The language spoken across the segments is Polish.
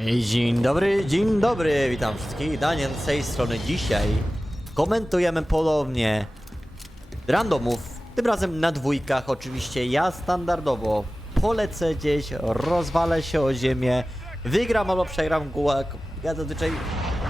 Dzień dobry, dzień dobry, witam wszystkich, Daniel z tej strony. Dzisiaj komentujemy ponownie randomów, tym razem na dwójkach, oczywiście ja standardowo polecę gdzieś, rozwalę się o ziemię, wygram albo przegram gułak, ja zazwyczaj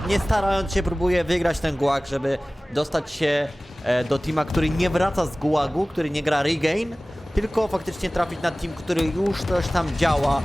nie starając się próbuję wygrać ten gułak, żeby dostać się e, do teama, który nie wraca z gułagu, który nie gra regain, tylko faktycznie trafić na team, który już coś tam działa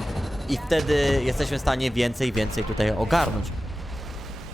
i wtedy jesteśmy w stanie więcej, więcej tutaj ogarnąć.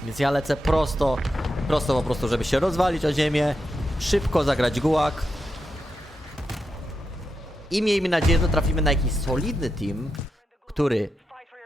Więc ja lecę prosto, prosto po prostu, żeby się rozwalić o ziemię, szybko zagrać gułak. I miejmy nadzieję, że trafimy na jakiś solidny team, który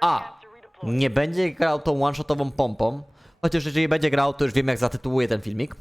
A. Nie będzie grał tą one-shotową pompą, chociaż jeżeli będzie grał, to już wiem jak zatytułuję ten filmik.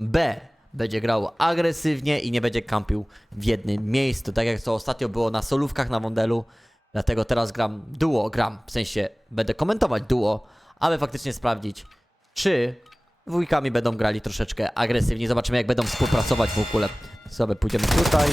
B. Będzie grał agresywnie i nie będzie kampił w jednym miejscu, tak jak to ostatnio było na solówkach na Wondelu. Dlatego teraz gram duo, gram, w sensie będę komentować duo, aby faktycznie sprawdzić, czy dwójkami będą grali troszeczkę agresywnie. Zobaczymy jak będą współpracować w ogóle. Sobie pójdziemy tutaj,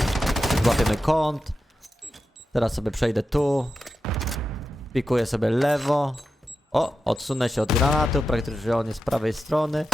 złapiemy kąt. Teraz sobie przejdę tu. Pikuję sobie lewo. O, odsunę się od granatu, praktycznie on jest z prawej strony.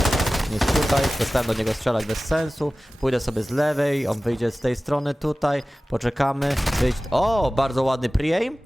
Jest tutaj, przestałem do niego strzelać bez sensu. Pójdę sobie z lewej, on wyjdzie z tej strony tutaj. Poczekamy. Wyjść. O, bardzo ładny pre-aim.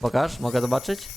Pokaż, mogę zobaczyć?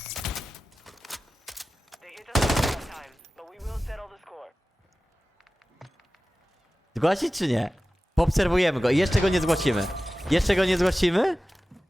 Zgłosić czy nie? Poobserwujemy go jeszcze go nie zgłosimy. Jeszcze go nie zgłosimy?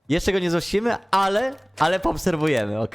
Jeszcze go nie zgłosimy, ale, ale poobserwujemy, ok?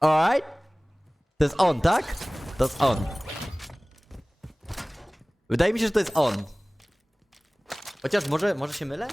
Alright? To jest on, tak? To jest on. Wydaje mi się, że to jest on. Chociaż może, może się mylę?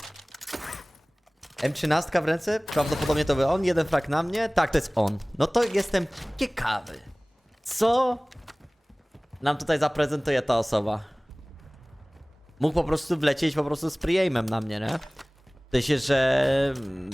M13 w ręce? Prawdopodobnie to by on. Jeden frak na mnie? Tak, to jest on. No to jestem ciekawy. Co nam tutaj zaprezentuje ta osoba. Mógł po prostu wlecieć po prostu z pre-aimem na mnie, nie? Sensie, że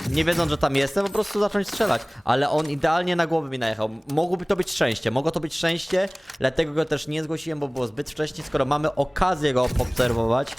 nie wiedząc, że tam jestem, po prostu zacząć strzelać. Ale on idealnie na głowę mi najechał. Mogłoby to być szczęście, mogło to być szczęście, dlatego go też nie zgłosiłem, bo było zbyt wcześnie. Skoro mamy okazję go poobserwować,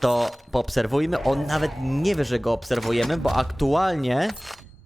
to poobserwujmy. On nawet nie wie, że go obserwujemy, bo aktualnie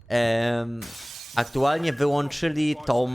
em, aktualnie wyłączyli tą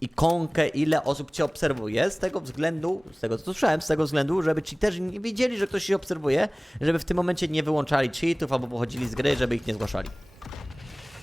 ikonkę, ile osób cię obserwuje, z tego względu, z tego co słyszałem, z tego względu, żeby ci też nie wiedzieli, że ktoś się obserwuje, żeby w tym momencie nie wyłączali cheatów albo wychodzili z gry, żeby ich nie zgłaszali.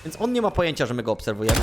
Więc on nie ma pojęcia, że my go obserwujemy.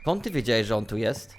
Skąd ty wiedziałeś, że on tu jest?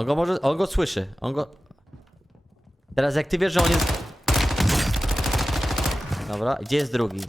On go może, on go słyszy, on go... Teraz jak ty wiesz, że on jest... Dobra, gdzie jest drugi?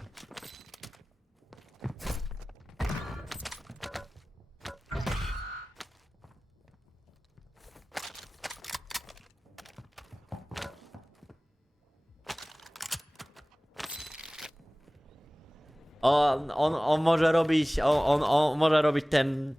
On, on, on może robić, on, on, on może robić ten...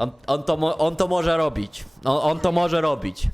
On, on, to, on to może robić. On, on to może robić.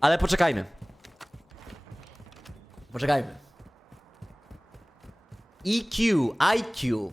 Ale poczekajmy. Poczekajmy. EQ, IQ.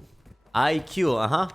IQ, aha.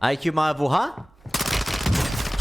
IQ ma WH?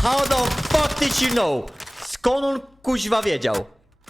How the fuck did you know? Skąd on kuźwa wiedział?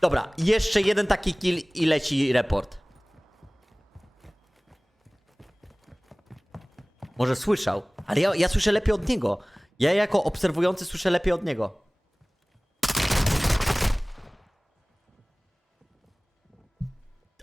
Dobra, jeszcze jeden taki kill i leci report. Może słyszał, ale ja, ja słyszę lepiej od niego. Ja jako obserwujący słyszę lepiej od niego.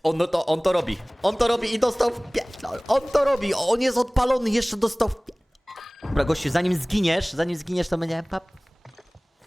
On, no to, on to robi. On to robi i dostał w pie... no, On to robi. On jest odpalony, jeszcze dostał w pie... Dobra, gościu, zanim zginiesz, zanim zginiesz, to będzie... Pap...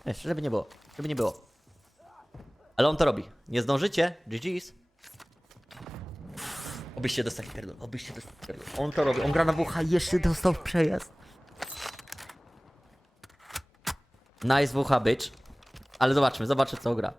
Wiesz, żeby nie było, żeby nie było. Ale on to robi. Nie zdążycie? GG's. Obyście dostali pierdol, obyście dostali pierdol. On to robi, on gra na WH jeszcze dostał w przejazd. Nice WH bitch. Ale zobaczmy, zobaczmy co gra.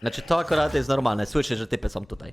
Znaczy to akurat jest normalne, słyszy, że typy są tutaj.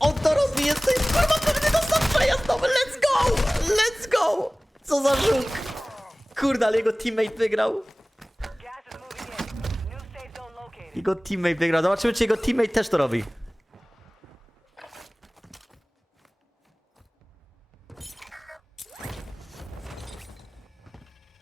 On to robi, jesteś kurwa pewny dostał przejazd nowy, let's go! Let's go! Co za żuk! Kurde, ale jego teammate wygrał. Jego teammate wygrał. Zobaczymy, czy jego teammate też to robi.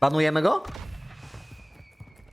Panujemy go?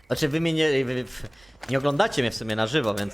Znaczy wy mnie nie, wy, wy, nie oglądacie mnie w sumie na żywo, więc...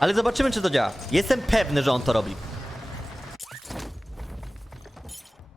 Ale zobaczymy, czy to działa. Jestem pewny, że on to robi.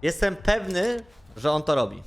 Jestem pewny, że on to robi.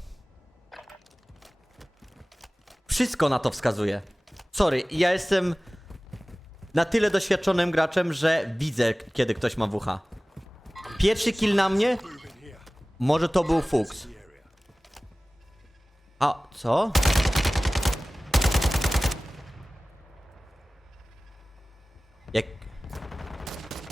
Wszystko na to wskazuje. Sorry, ja jestem na tyle doświadczonym graczem, że widzę, kiedy ktoś ma WH. Pierwszy kill na mnie, może to był Fuchs. A, co?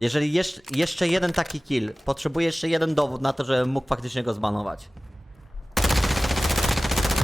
Jeżeli jeszcze, jeszcze jeden taki kill, potrzebuję jeszcze jeden dowód na to, że mógł faktycznie go zbanować.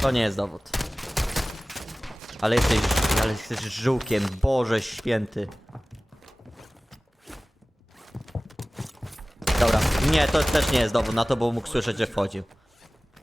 To nie jest dowód. Ale jesteś, ale jesteś żółkiem, Boże święty. Dobra, nie, to też nie jest dowód na to, bo mógł słyszeć, że wchodził.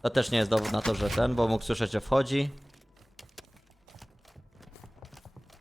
To też nie jest dowód na to, że ten, bo mógł słyszeć, że wchodzi.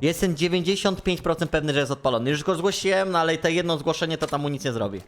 Jestem 95% pewny, że jest odpalony. Już go zgłosiłem, no ale te jedno zgłoszenie to tam mu nic nie zrobi.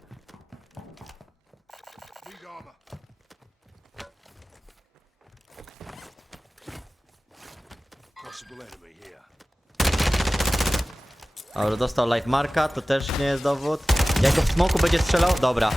Dobra, dostał life marka, to też nie jest dowód. Jak go w smoku będzie strzelał? Dobra.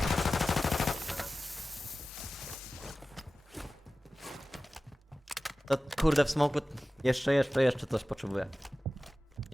To kurde w smoku jeszcze, jeszcze, jeszcze coś potrzebuję.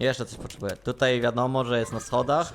Jeszcze coś potrzebuję. Tutaj wiadomo, że jest na schodach.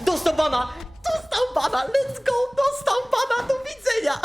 Dostał bana! Dostał bana! Let's go! Dostał bana! Do widzenia!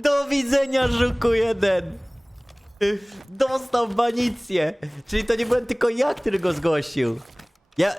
Do widzenia, Żuku jeden! Dostał banicję! Czyli to nie byłem tylko ja, który go zgłosił. Ja...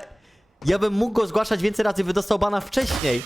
Ja bym mógł go zgłaszać więcej razy, by dostał bana wcześniej.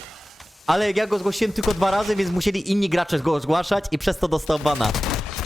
Ale ja go zgłosiłem tylko dwa razy, więc musieli inni gracze go zgłaszać i przez to dostał bana.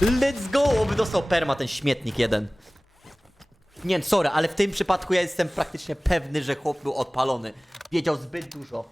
Let's go! Oby dostał perma ten śmietnik jeden. Nie, sorry, ale w tym przypadku ja jestem praktycznie pewny, że chłop był odpalony. Wiedział zbyt dużo.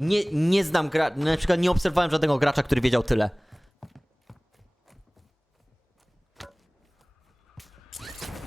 Nie, nie znam gra... Na przykład nie obserwowałem żadnego gracza, który wiedział tyle.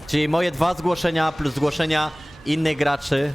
Czyli moje dwa zgłoszenia plus zgłoszenia innych graczy.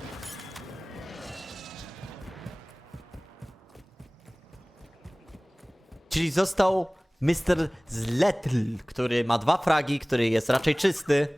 Czyli został Mr. Zletl, który ma dwa fragi, który jest raczej czysty,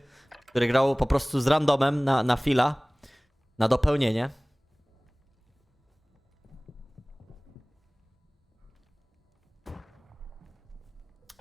który grał po prostu z randomem na, na fila, na dopełnienie.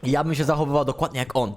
Ja bym się zachowywał dokładnie jak on.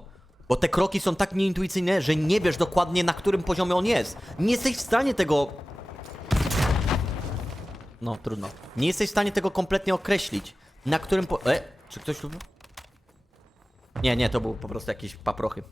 Bo te kroki są tak nieintuicyjne, że nie wiesz dokładnie na którym poziomie on jest. Nie jesteś w stanie tego. No, trudno. Nie jesteś w stanie tego kompletnie określić. Na którym po. E, czy ktoś tu? Nie, nie, to był po prostu jakieś paprochy.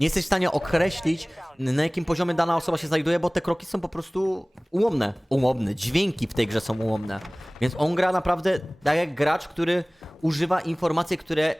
Nie jesteś w stanie określić, na jakim poziomie dana osoba się znajduje, bo te kroki są po prostu ułomne. Ułomne, dźwięki w tej grze są ułomne. Więc on gra naprawdę tak jak gracz, który używa informacji, które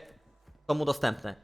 są mu dostępne.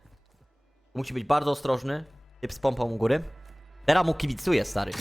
Musi być bardzo ostrożny. Typ z pompą u góry. Teraz mu kibicuje, stary.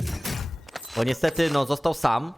Bo niestety, no, został sam.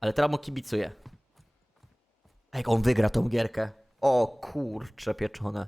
Ale teraz mu kibicuje. A jak on wygra tą gierkę? O kurcze pieczone.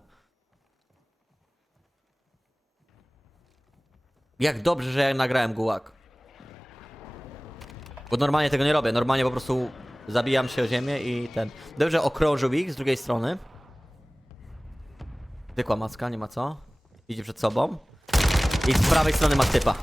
Jak dobrze, że ja nagrałem gułak. Bo normalnie tego nie robię. Normalnie po prostu zabijam się o ziemię i ten. Dobrze okrążył ich z drugiej strony. Zwykła macka, nie ma co. Idzie przed sobą. I z prawej strony masz typa.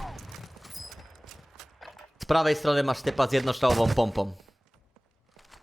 Z prawej strony masz typa z jednoszczałową pompą.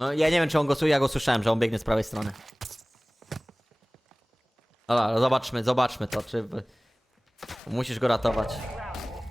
No ja nie wiem czy on głosuje, ja go słyszałem, że on biegnie z prawej strony. Dobra, zobaczmy, zobaczmy to, czy... Musisz go ratować.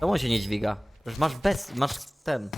Czemu on się nie dźwiga? Przecież masz bez... masz ten...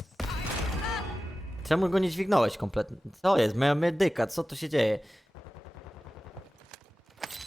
Czemu go nie dźwignąłeś kompletnie? Co jest? Moja medyka, co tu się dzieje?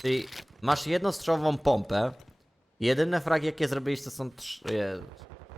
Czyli masz jednostrzałową pompę. Jedyne fragi jakie zrobiłeś to są trzy...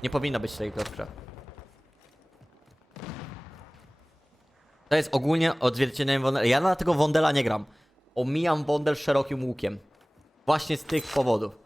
Nie powinno być tej grze. To jest ogólnie odzwierciedlenie Wondela. Ja na tego Wondela nie gram. Omijam Wondel szerokim łukiem. Właśnie z tych powodów.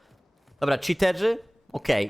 Dobra, cheaterzy? Okej.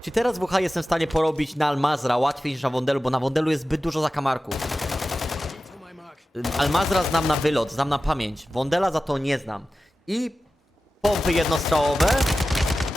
Czy teraz WH jestem w stanie porobić na Almazra łatwiej niż na Wondelu, bo na Wondelu jest zbyt dużo zakamarków. Almazra znam na wylot, znam na pamięć. Wondela za to nie znam. I pompy jednostrałowe,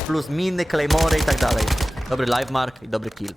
plus miny, claymory i tak dalej. Dobry live mark i dobry kill.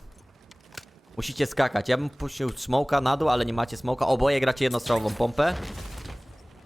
Musicie skakać. Ja bym puścił smoka na dół, ale nie macie smoka. Oboje gracie jednostrałową pompę.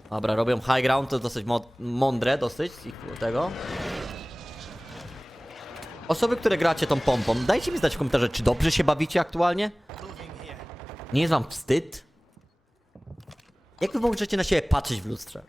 Dobra, robią high ground, to dosyć mądre, dosyć ich tego. Osoby, które gracie tą pompą, dajcie mi znać w komentarze, czy dobrze się bawicie aktualnie? Nie jest wam wstyd? Jak wy możecie na siebie patrzeć w lustrze?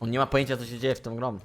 On nie ma pojęcia, co się dzieje w tym grą.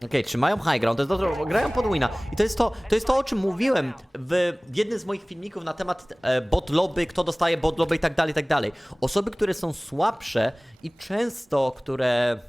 Safe trzymają high ground, to jest dobrze, grają pod wina. I to jest to, to jest to, o czym mówiłem w jednym z moich filmików na temat e, bot lobby, kto dostaje bot lobby i tak dalej, i tak dalej. Osoby, które są słabsze i często, które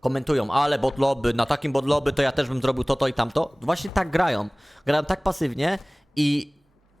komentują, ale bot lobby, na takim bot lobby to ja też bym zrobił to, to i tamto. Właśnie tak grają. Grają tak pasywnie i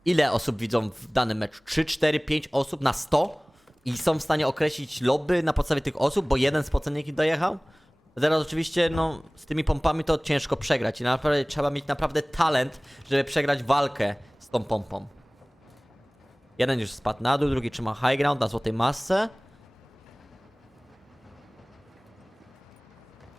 ile osób widzą w danym meczu? 3, 4, 5 osób na 100? I są w stanie określić lobby na podstawie tych osób, bo jeden spocenik dojechał? Teraz oczywiście, no, z tymi pompami to ciężko przegrać i naprawdę trzeba mieć naprawdę talent, żeby przegrać walkę z tą pompą. Jeden już spadł na dół, drugi trzyma high ground na złotej masce.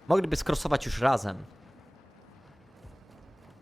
Mogliby skrosować już razem.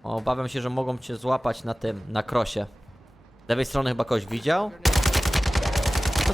Obawiam się, że mogą cię złapać na tym, na krosie. Z lewej strony chyba kogoś widział.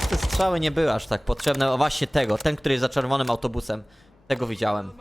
To te strzały nie były aż tak potrzebne. O właśnie tego, ten, który jest za czerwonym autobusem. Tego widziałem.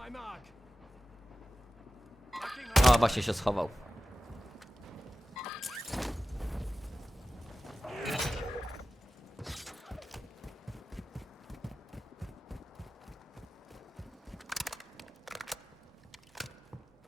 O, właśnie się schował.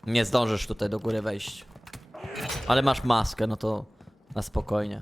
Nie zdążysz tutaj do góry wejść. Ale masz maskę, no to na spokojnie.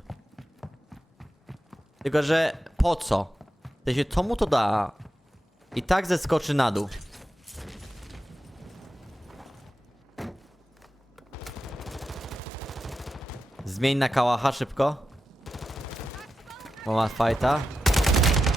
Tylko, że po co? W sensie, co mu to da? I tak zeskoczy na dół. Zmień na kałacha szybko. Bo ma fighta.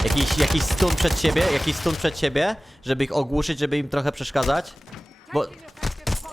Jakiś, jakiś stun przed siebie, jakiś stun przed siebie, żeby ich ogłuszyć, żeby im trochę przeszkadzać. Bo...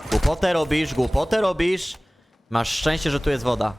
Głupotę robisz, głupotę robisz. Masz szczęście, że tu jest woda.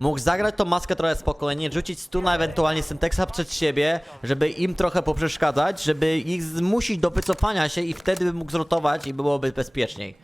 Mógł zagrać tą maskę trochę spokojnie, rzucić stuna ewentualnie synteksa przed siebie, żeby im trochę poprzeszkadzać, żeby ich zmusić do wycofania się i wtedy by mógł zrotować i byłoby bezpieczniej.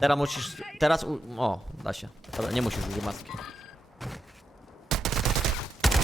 Teraz musisz. Teraz. U... O, da się. Dobra, nie musisz użyć maski.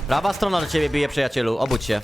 Prawa strona do ciebie bije, przyjacielu. Obudź się.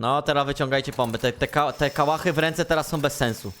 No, teraz wyciągajcie pompy. Te, te, ka te kałachy w ręce teraz są bez sensu.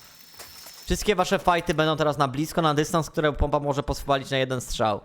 Wszystkie wasze fighty będą teraz na blisko, na dystans, które pompa może pozwolić na jeden strzał.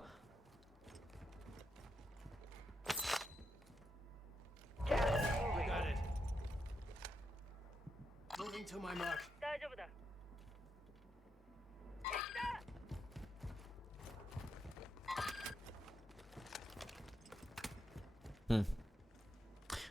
Got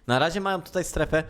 Na razie mają tutaj strefę.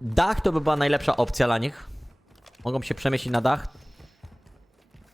Dach to by była najlepsza opcja dla nich. Mogą się przemieścić na dach.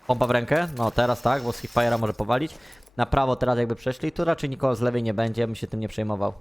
Pompa w rękę. No teraz tak, bo Skifire'a może powalić. Na prawo teraz jakby przeszli. Tu raczej nikogo z lewej nie będzie, bym się tym nie przejmował.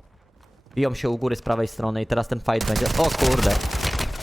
Biją się u góry z prawej strony i teraz ten fight będzie. O kurde!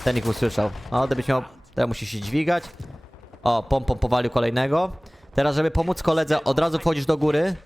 Ten ich usłyszał. O, gdybyś miał. Teraz musi się dźwigać. O, pompą powalił kolejnego. Teraz, żeby pomóc koledze, od razu wchodzisz do góry.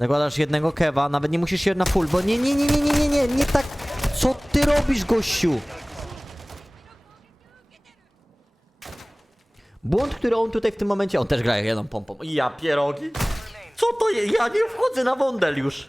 Nakładasz jednego kewa, nawet nie musisz się na full, bo nie, nie, nie, nie, nie, nie, nie, nie tak. Co ty robisz, gościu? Błąd, który on tutaj w tym momencie, on też gra jedną pompą. Ja pierogi. Co to jest? Ja nie wchodzę na wądel już.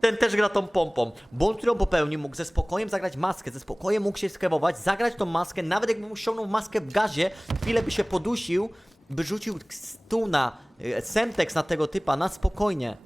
Ten też gra tą pompą. Błąd, który on popełnił, mógł ze spokojem zagrać maskę, ze spokojem mógł się skewować, zagrać tą maskę, nawet jakby mu ściągnął maskę w gazie, chwilę by się podusił, by rzucił stuna, y, semtex na tego typa, na spokojnie.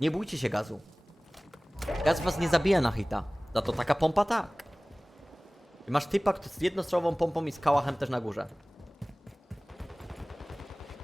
Nie bójcie się gazu. Gaz was nie zabija na hita. Za to taka pompa tak. I masz typa kto z jednostrową pompą i z kałachem też na górze.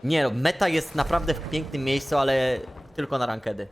Nie no, meta jest naprawdę w pięknym miejscu, ale tylko na rankedy.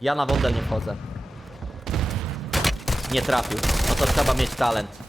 Ja na wądel nie wchodzę. Nie trafił. No to trzeba mieć talent.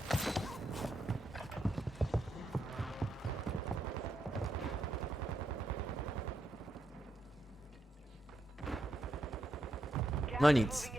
No nic.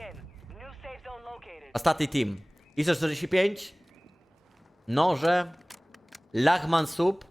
Ostatni team. ISO 45. Noże. Lachman sub.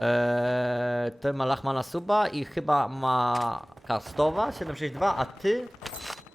Eee, ten ma Lachmana suba i chyba ma Kastowa 762, a ty?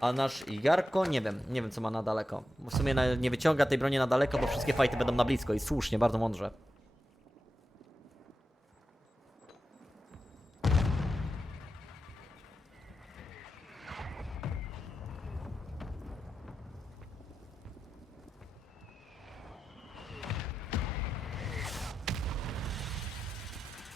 A nasz Jarko, nie wiem, nie wiem co ma na daleko. W sumie na, nie wyciąga tej broni na daleko, bo wszystkie fajty będą na blisko i słusznie, bardzo mądrze.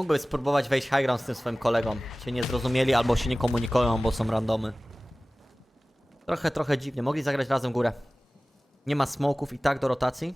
Mógłby spróbować wejść high ground z tym swoim kolegą. Się nie zrozumieli albo się nie komunikują, bo są randomy. Trochę, trochę dziwnie. Mogli zagrać razem górę. Nie ma smoków i tak do rotacji.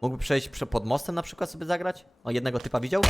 Mógłby przejść prze- pod mostem na przykład sobie zagrać? O, jednego typa widział?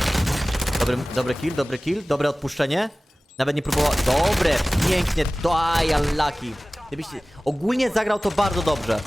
Dobry, dobry kill, dobry kill, dobre odpuszczenie. Nawet nie próbował. Dobre, pięknie. Daj, unlucky. Gdybyście... Ogólnie zagrał to bardzo dobrze.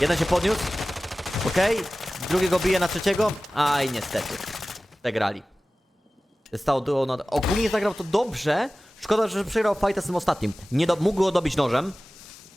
Jeden się podniósł. Okej. Drugiego bije na trzeciego. Aj, niestety. Przegrali. Stało duo na... Ogólnie zagrał to dobrze. Szkoda, że przegrał fajta z tym ostatnim. Nie do... Mógł go dobić nożem.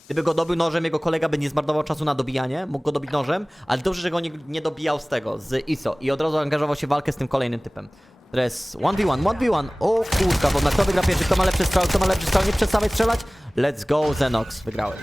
Gdyby go dobił nożem, jego kolega by nie zmarnował czasu na dobijanie. Mógł go dobić nożem, ale dobrze, że go nie, nie dobijał z tego, z ISO. I od razu angażował się w walkę z tym kolejnym typem. Jest 1v1, 1v1. O kurka, bo na kto wygra pierwszy? Kto ma lepszy strzał? Kto ma lepszy strzał? Nie przestawaj strzelać. Let's go, Zenox. Wygrałeś.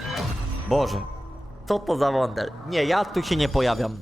Boże. Co to za wądel? Nie, ja tu się nie pojawiam.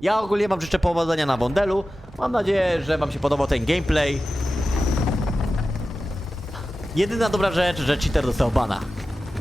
Ja ogólnie wam życzę powodzenia na wądelu. Mam nadzieję, że wam się podobał ten gameplay. Jedyna dobra rzecz, że cheater dostał bana.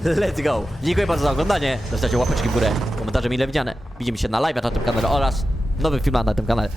Let's go. Dziękuję bardzo za oglądanie. Zostawcie łapeczki w górę, komentarze mile widziane. Widzimy się na live na tym kanale oraz nowym filmach na tym kanale.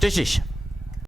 Cześć, cześć.